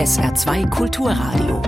SR2 Kulturradio.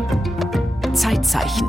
Zeitzeichen.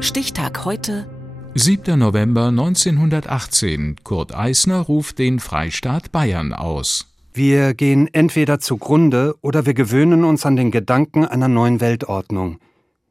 Stichtag heute. 7. November 1918. Kurt Eisner ruft den Freistaat Bayern aus. Wir gehen entweder zugrunde oder wir gewöhnen uns an den Gedanken einer neuen Weltordnung.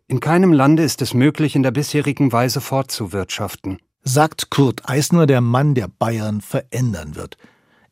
In keinem Lande ist es möglich, in der bisherigen Weise fortzuwirtschaften. Sagt Kurt Eisner, der Mann, der Bayern verändern wird.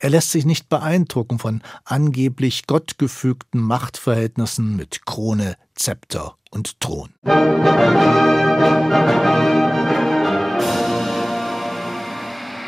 Er lässt sich nicht beeindrucken von angeblich gottgefügten Machtverhältnissen mit Krone, Zepter und Thron.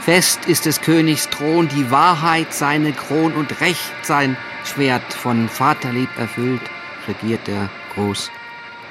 Fest ist des Königs Thron, die Wahrheit seine Kron und Recht sein Schwert von Vaterlieb erfüllt, regiert er groß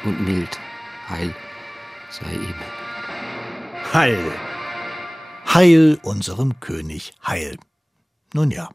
und mild. Heil sei ihm. Heil! Heil unserem König, Heil. Nun ja.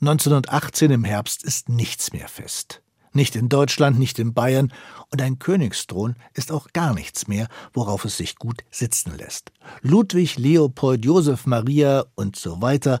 1918 im Herbst ist nichts mehr fest. Nicht in Deutschland, nicht in Bayern, und ein Königsthron ist auch gar nichts mehr, worauf es sich gut sitzen lässt. Ludwig, Leopold, Josef Maria und so weiter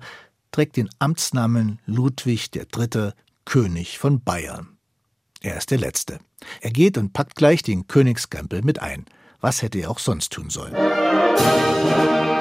trägt den Amtsnamen Ludwig III., König von Bayern. Er ist der Letzte. Er geht und packt gleich den Königskrempel mit ein. Was hätte er auch sonst tun sollen?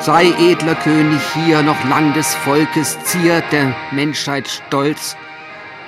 Sei edler König hier noch lang des Volkes Zier, der Menschheit Stolz.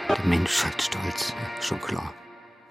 Der Menschheit Stolz, schon klar.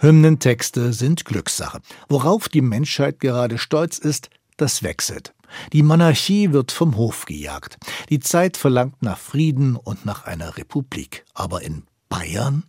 Hymnentexte sind Glückssache. Worauf die Menschheit gerade stolz ist, das wechselt. Die Monarchie wird vom Hof gejagt. Die Zeit verlangt nach Frieden und nach einer Republik. Aber in Bayern?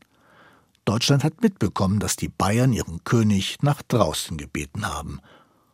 Deutschland hat mitbekommen, dass die Bayern ihren König nach draußen gebeten haben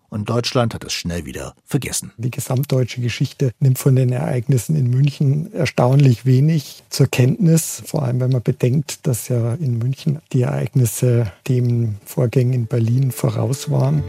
und Deutschland hat es schnell wieder vergessen. Die gesamtdeutsche Geschichte nimmt von den Ereignissen in München erstaunlich wenig zur Kenntnis, vor allem wenn man bedenkt, dass ja in München die Ereignisse dem Vorgängen in Berlin voraus waren.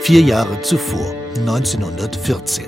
Vier Jahre zuvor, 1914.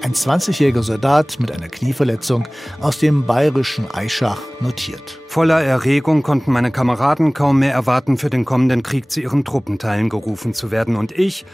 Ein 20-jähriger Soldat mit einer Knieverletzung aus dem bayerischen Aischach notiert. Voller Erregung konnten meine Kameraden kaum mehr erwarten, für den kommenden Krieg zu ihren Truppenteilen gerufen zu werden. Und ich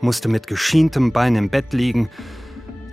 musste mit geschientem Bein im Bett liegen.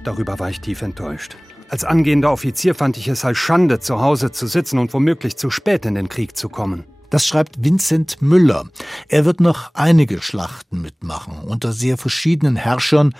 Darüber war ich tief enttäuscht. Als angehender Offizier fand ich es als Schande, zu Hause zu sitzen und womöglich zu spät in den Krieg zu kommen. Das schreibt Vincent Müller. Er wird noch einige Schlachten mitmachen, unter sehr verschiedenen Herrschern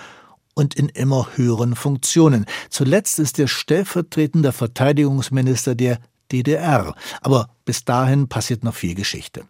und in immer höheren Funktionen. Zuletzt ist er stellvertretender Verteidigungsminister der DDR, aber bis dahin passiert noch viel Geschichte.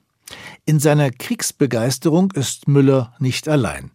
In seiner Kriegsbegeisterung ist Müller nicht allein.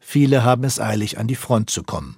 Viele haben es eilig, an die Front zu kommen.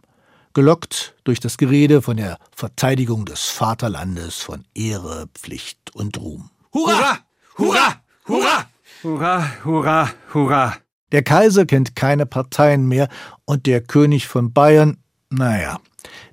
Gelockt durch das Gerede von der Verteidigung des Vaterlandes, von Ehre, Pflicht und Ruhm. Hurra! Hurra! Hurra! Hurra! Hurra! Hurra! Der Kaiser kennt keine Parteien mehr und der König von Bayern, naja,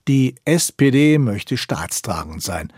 die SPD möchte staatstragend sein.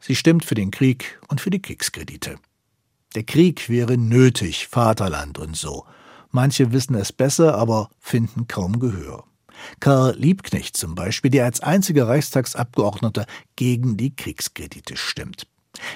Sie stimmt für den Krieg und für die Kriegskredite. Der Krieg wäre nötig, Vaterland und so. Manche wissen es besser, aber finden kaum Gehör. Karl Liebknecht zum Beispiel, der als einziger Reichstagsabgeordneter gegen die Kriegskredite stimmt.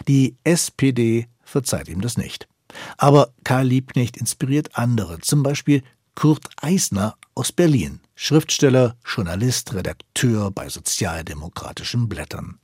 Die SPD verzeiht ihm das nicht. Aber Karl Liebknecht inspiriert andere, zum Beispiel Kurt Eisner aus Berlin, Schriftsteller, Journalist, Redakteur bei sozialdemokratischen Blättern.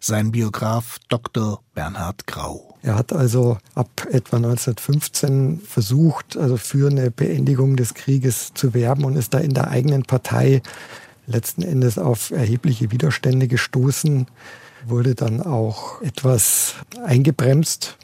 Sein Biograf Dr. Bernhard Grau. Er hat also ab etwa 1915 versucht, also für eine Beendigung des Krieges zu werben und ist da in der eigenen Partei letzten Endes auf erhebliche Widerstände gestoßen, wurde dann auch etwas eingebremst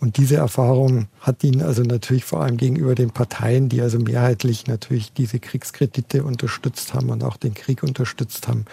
und diese Erfahrung hat ihn also natürlich vor allem gegenüber den Parteien, die also mehrheitlich natürlich diese Kriegskredite unterstützt haben und auch den Krieg unterstützt haben,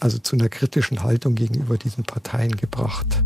also zu einer kritischen Haltung gegenüber diesen Parteien gebracht.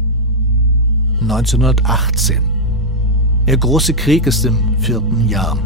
1918. Der große Krieg ist im vierten Jahr.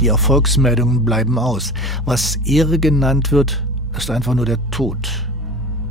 Die Erfolgsmeldungen bleiben aus. Was Ehre genannt wird, ist einfach nur der Tod.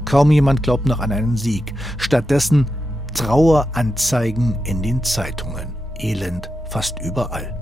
Kaum jemand glaubt noch an einen Sieg. Stattdessen Traueranzeigen in den Zeitungen. Elend fast überall.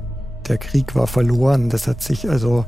Der Krieg war verloren. Das hat sich also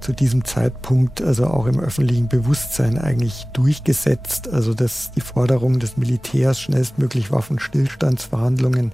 zu diesem Zeitpunkt also auch im öffentlichen Bewusstsein eigentlich durchgesetzt. Also dass die Forderung des Militärs, schnellstmöglich Waffenstillstandsverhandlungen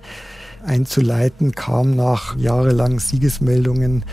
einzuleiten, kam nach jahrelangen Siegesmeldungen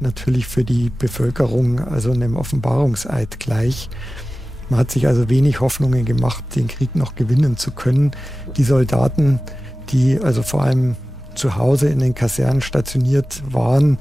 natürlich für die Bevölkerung also einem Offenbarungseid gleich. Man hat sich also wenig Hoffnungen gemacht, den Krieg noch gewinnen zu können. Die Soldaten, die also vor allem zu Hause in den Kasernen stationiert waren,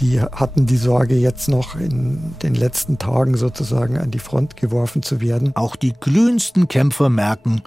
die hatten die Sorge, jetzt noch in den letzten Tagen sozusagen an die Front geworfen zu werden. Auch die glühendsten Kämpfer merken,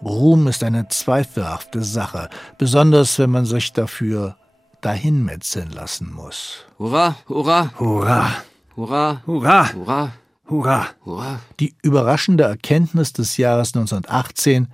Ruhm ist eine zweifelhafte Sache, besonders wenn man sich dafür dahinmetzeln lassen muss. Hurra, hurra, Hurra! hurra, Hurra! hurra, Hurra! hurra. Die überraschende Erkenntnis des Jahres 1918,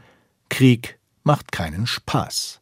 Krieg macht keinen Spaß.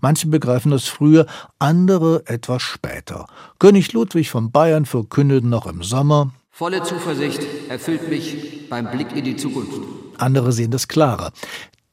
Manche begreifen das früher, andere etwas später. König Ludwig von Bayern verkündete noch im Sommer, Volle Zuversicht erfüllt mich beim Blick in die Zukunft. andere sehen das klarer.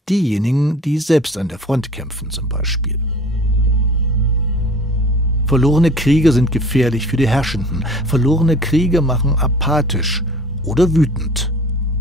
Diejenigen, die selbst an der Front kämpfen zum Beispiel. Verlorene Kriege sind gefährlich für die Herrschenden. Verlorene Kriege machen apathisch oder wütend.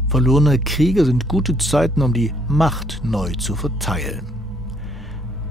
Verlorene Kriege sind gute Zeiten, um die Macht neu zu verteilen.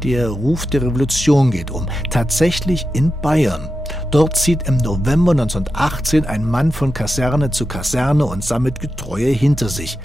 Der Ruf der Revolution geht um, tatsächlich in Bayern. Dort zieht im November 1918 ein Mann von Kaserne zu Kaserne und sammelt Getreue hinter sich.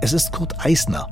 Es ist Kurt Eisner,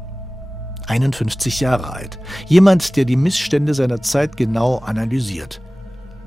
51 Jahre alt. Jemand, der die Missstände seiner Zeit genau analysiert.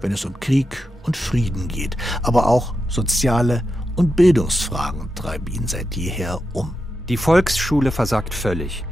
Wenn es um Krieg und Frieden geht, aber auch soziale und Bildungsfragen treiben ihn seit jeher um. Die Volksschule versagt völlig.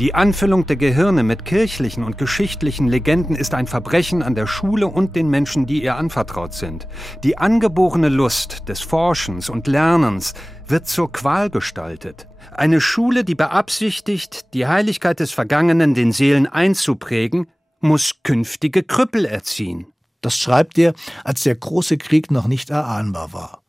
Die Anfüllung der Gehirne mit kirchlichen und geschichtlichen Legenden ist ein Verbrechen an der Schule und den Menschen, die ihr anvertraut sind. Die angeborene Lust des Forschens und Lernens wird zur Qual gestaltet. Eine Schule, die beabsichtigt, die Heiligkeit des Vergangenen den Seelen einzuprägen, muss künftige Krüppel erziehen. Das schreibt er, als der große Krieg noch nicht erahnbar war.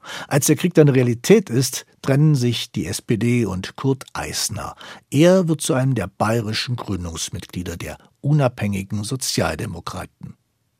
Als der Krieg dann Realität ist, trennen sich die SPD und Kurt Eisner. Er wird zu einem der bayerischen Gründungsmitglieder der unabhängigen Sozialdemokraten.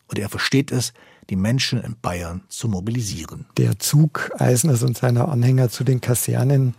Und er versteht es, die Menschen in Bayern zu mobilisieren. Der Zug Eisners und seiner Anhänger zu den Kasernen,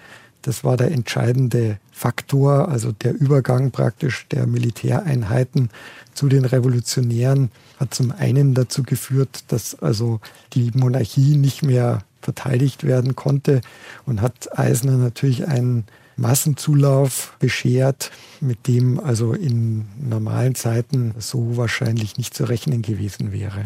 das war der entscheidende Faktor, also der Übergang praktisch der Militäreinheiten zu den Revolutionären hat zum einen dazu geführt, dass also die Monarchie nicht mehr verteidigt werden konnte und hat Eisner natürlich einen Massenzulauf beschert, mit dem also in normalen Zeiten so wahrscheinlich nicht zu rechnen gewesen wäre.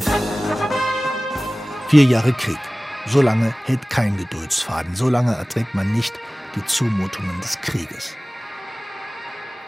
Vier Jahre Krieg. So lange hält kein Geduldsfaden, so lange erträgt man nicht die Zumutungen des Krieges.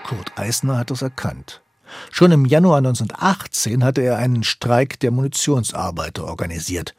Kurt Eisner hat es erkannt. Schon im Januar 1918 hatte er einen Streik der Munitionsarbeiter organisiert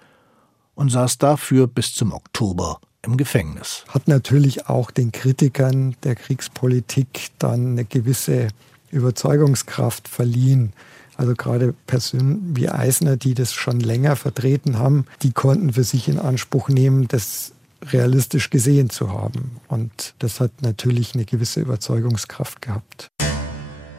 und saß dafür bis zum Oktober im Gefängnis. Hat natürlich auch den Kritikern der Kriegspolitik dann eine gewisse Überzeugungskraft verliehen. Also gerade Personen wie Eisner, die das schon länger vertreten haben, die konnten für sich in Anspruch nehmen, das realistisch gesehen zu haben. Und das hat natürlich eine gewisse Überzeugungskraft gehabt.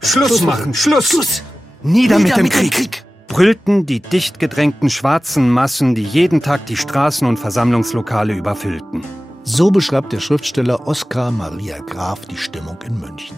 Schluss machen, Schluss! Nieder, mit dem Krieg! brüllten die dicht gedrängten schwarzen Massen, die jeden Tag die Straßen und Versammlungslokale überfüllten. So beschreibt der Schriftsteller Oskar Maria Graf die Stimmung in München.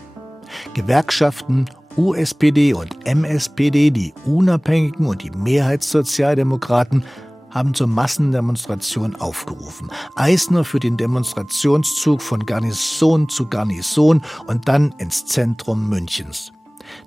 Gewerkschaften, USPD und MSPD, die Unabhängigen und die Mehrheitssozialdemokraten haben zur Massendemonstration aufgerufen. Eisner für den Demonstrationszug von Garnison zu Garnison und dann ins Zentrum Münchens.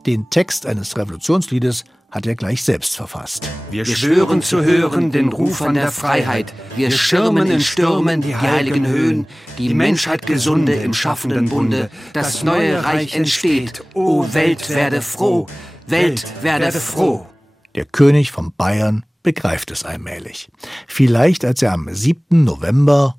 Den Text eines Revolutionsliedes hat er gleich selbst verfasst. Wir schwören zu hören den Ruf an der Freiheit. Wir schirmen in Stürmen die heiligen Höhen. Die Menschheit gesunde im schaffenden Bunde. Das neue Reich entsteht. O Welt werde froh. Welt werde froh. Der König von Bayern begreift es allmählich. Vielleicht als er am 7. November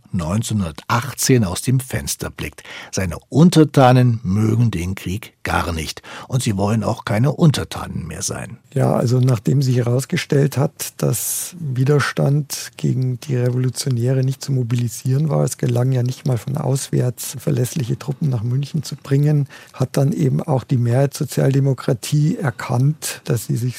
1918 aus dem Fenster blickt. Seine Untertanen mögen den Krieg gar nicht und sie wollen auch keine Untertanen mehr sein. Ja, also nachdem sich herausgestellt hat, dass Widerstand gegen die Revolutionäre nicht zu mobilisieren war, es gelang ja nicht mal von auswärts verlässliche Truppen nach München zu bringen, hat dann eben auch die Mehrheitssozialdemokratie erkannt, dass sie sich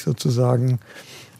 sozusagen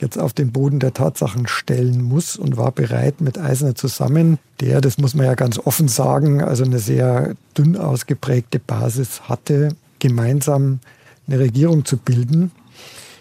jetzt auf den Boden der Tatsachen stellen muss und war bereit, mit Eisner zusammen, der, das muss man ja ganz offen sagen, also eine sehr dünn ausgeprägte Basis hatte, gemeinsam eine Regierung zu bilden,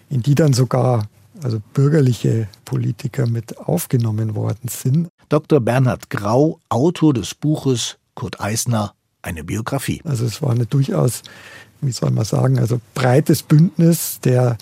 in die dann sogar also bürgerliche Politiker mit aufgenommen worden sind. Dr. Bernhard Grau, Autor des Buches Kurt Eisner eine Biografie. Also es war eine durchaus, wie soll man sagen, also breites Bündnis der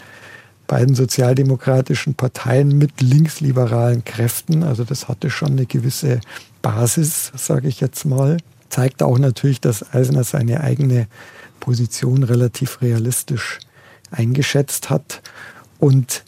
beiden sozialdemokratischen Parteien mit linksliberalen Kräften. Also das hatte schon eine gewisse Basis, sage ich jetzt mal. Zeigt auch natürlich, dass Eisner seine eigene Position relativ realistisch eingeschätzt hat. Und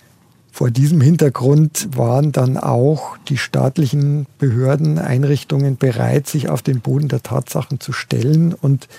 vor diesem Hintergrund waren dann auch die staatlichen Behörden, Einrichtungen bereit, sich auf den Boden der Tatsachen zu stellen und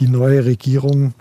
die neue Regierung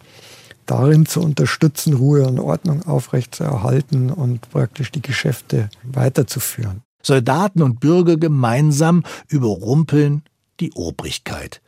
darin zu unterstützen, Ruhe und Ordnung aufrechtzuerhalten und praktisch die Geschäfte weiterzuführen. Soldaten und Bürger gemeinsam überrumpeln die Obrigkeit.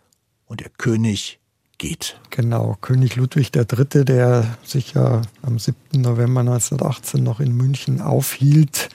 Und der König geht. Genau, König Ludwig III., der sich ja am 7. November 1918 noch in München aufhielt,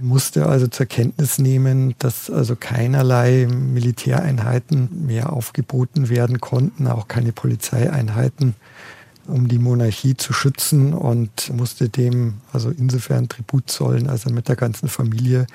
musste also zur Kenntnis nehmen, dass also keinerlei Militäreinheiten mehr aufgeboten werden konnten, auch keine Polizeieinheiten, um die Monarchie zu schützen und musste dem also insofern Tribut zollen, als er mit der ganzen Familie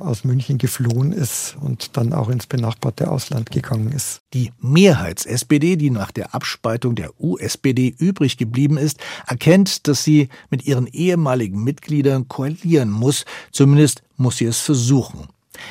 aus München geflohen ist und dann auch ins benachbarte Ausland gegangen ist. Die Mehrheits-SPD, die nach der Abspaltung der USPD übrig geblieben ist, erkennt, dass sie mit ihren ehemaligen Mitgliedern koalieren muss, zumindest muss sie es versuchen.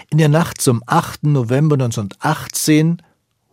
In der Nacht zum 8. November 1918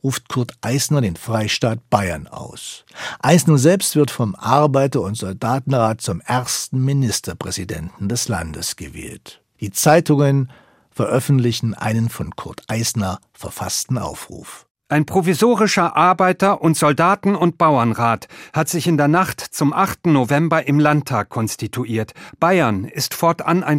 ruft Kurt Eisner den Freistaat Bayern aus. Eisner selbst wird vom Arbeiter- und Soldatenrat zum ersten Ministerpräsidenten des Landes gewählt. Die Zeitungen veröffentlichen einen von Kurt Eisner verfassten Aufruf. Ein provisorischer Arbeiter- und Soldaten- und Bauernrat hat sich in der Nacht zum 8. November im Landtag konstituiert. Bayern ist fortan ein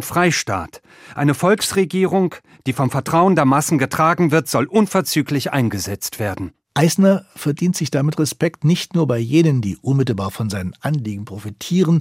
Freistaat. Eine Volksregierung, die vom Vertrauen der Massen getragen wird, soll unverzüglich eingesetzt werden. Eisner verdient sich damit Respekt nicht nur bei jenen, die unmittelbar von seinen Anliegen profitieren,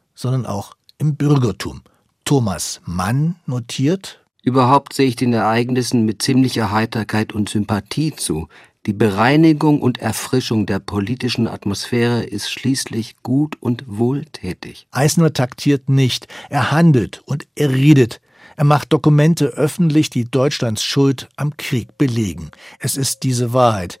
sondern auch im Bürgertum. Thomas Mann notiert, Überhaupt sehe ich den Ereignissen mit ziemlicher Heiterkeit und Sympathie zu. Die Bereinigung und Erfrischung der politischen Atmosphäre ist schließlich gut und wohltätig. Eisner taktiert nicht, er handelt und er redet. Er macht Dokumente öffentlich, die Deutschlands Schuld am Krieg belegen. Es ist diese Wahrheit,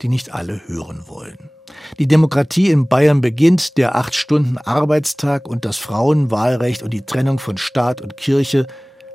die nicht alle hören wollen. Die Demokratie in Bayern beginnt, der acht Stunden Arbeitstag und das Frauenwahlrecht und die Trennung von Staat und Kirche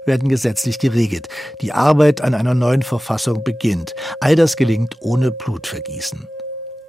werden gesetzlich geregelt. Die Arbeit an einer neuen Verfassung beginnt. All das gelingt ohne Blutvergießen.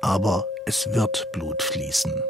Aber es wird Blut fließen.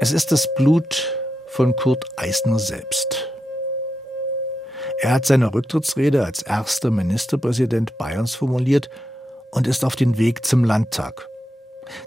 Es ist das Blut von Kurt Eisner selbst. Er hat seine Rücktrittsrede als erster Ministerpräsident Bayerns formuliert und ist auf den Weg zum Landtag.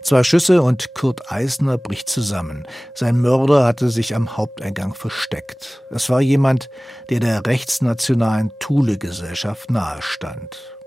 Zwei Schüsse und Kurt Eisner bricht zusammen. Sein Mörder hatte sich am Haupteingang versteckt. Es war jemand, der der rechtsnationalen Thule-Gesellschaft nahestand.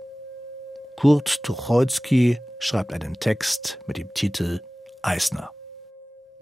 Kurt Tucholsky schreibt einen Text mit dem Titel Eisner.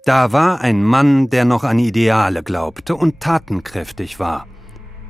Da war ein Mann, der noch an Ideale glaubte und tatenkräftig war.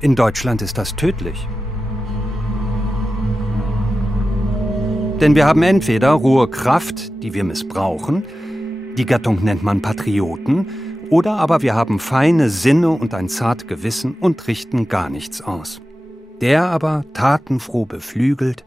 In Deutschland ist das tödlich. Denn wir haben entweder rohe Kraft, die wir missbrauchen, die Gattung nennt man Patrioten, oder aber wir haben feine Sinne und ein zart Gewissen und richten gar nichts aus. Der aber, tatenfroh beflügelt,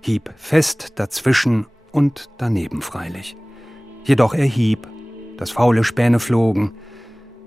hieb fest dazwischen und daneben freilich. Jedoch er hieb, dass faule Späne flogen.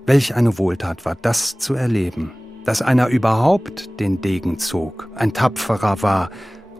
Welch eine Wohltat war das zu erleben, dass einer überhaupt den Degen zog, ein tapferer war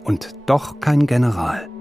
und doch kein General.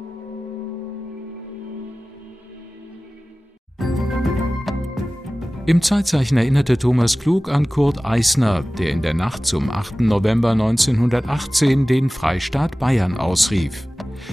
Im Zeitzeichen erinnerte Thomas Klug an Kurt Eisner, der in der Nacht zum 8. November 1918 den Freistaat Bayern ausrief.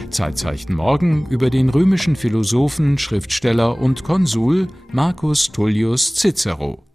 Zeitzeichen morgen über den römischen Philosophen, Schriftsteller und Konsul Marcus Tullius Cicero.